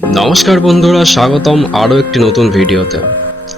নমস্কার বন্ধুরা, স্বাগতম আরও একটি নতুন ভিডিওতে।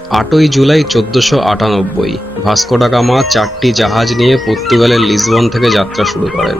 আটই জুলাই চোদ্দোশো আটানব্বই, ভাস্কো ডা গামা চারটি জাহাজ নিয়ে পর্তুগালের লিসবন থেকে যাত্রা শুরু করেন।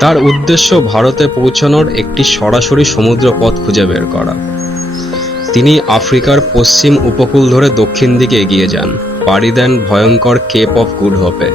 তার উদ্দেশ্য ভারতে পৌঁছানোর একটি সরাসরি সমুদ্র পথ খুঁজে বের করা। তিনি আফ্রিকার পশ্চিম উপকূল ধরে দক্ষিণ দিকে এগিয়ে যান। পাড়ি দেন ভয়ঙ্কর কেপ অফ গুড হোপে।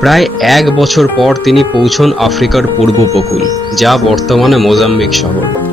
প্রায় এক বছর পর তিনি পৌঁছন আফ্রিকার পূর্ব উপকূল, যা বর্তমানে মোজাম্বিক শহর।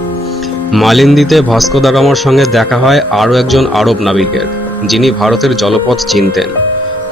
মালিন্দিতে ভাস্কো দা গামার সঙ্গে দেখা হয় আরও একজন আরব নাবিকের, যিনি ভারতের জলপথ চিনতেন।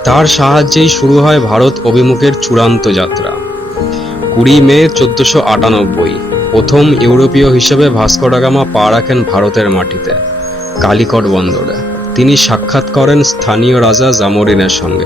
তার সাহায্যেই শুরু হয় ভারত অভিমুখের চূড়ান্ত যাত্রা। কুড়ি মে চোদ্দশো আটানব্বই, প্রথম ইউরোপীয় হিসেবে ভাস্কো ডাগামা পা রাখেন ভারতের মাটিতে, কালিকট বন্দরে। তিনি সাক্ষাৎ করেন স্থানীয় রাজা জামোরিনের সঙ্গে।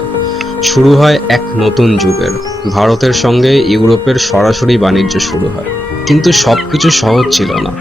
শুরু হয় এক নতুন যুগের। ভারতের সঙ্গে ইউরোপের সরাসরি বাণিজ্য শুরু হয়। কিন্তু সবকিছু সহজ ছিল না।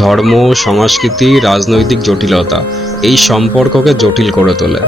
ধর্ম, সংস্কৃতি, রাজনৈতিক জটিলতা, এই সম্পর্ককে জটিল করে তোলে।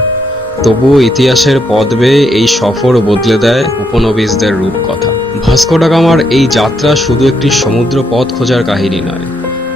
তবুও ইতিহাসের পথ বেয়ে এই সফর বদলে দেয় উপনবিশদের রূপকথা। ভাস্কো ডা গামার এই যাত্রা শুধু একটি সমুদ্র পথ খোঁজার কাহিনী নয়,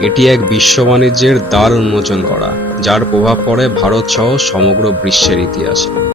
এটি এক বিশ্ব বাণিজ্যের দ্বার উন্মোচন করা, যার প্রভাব পড়ে ভারত সহ সমগ্র বিশ্বের ইতিহাসে।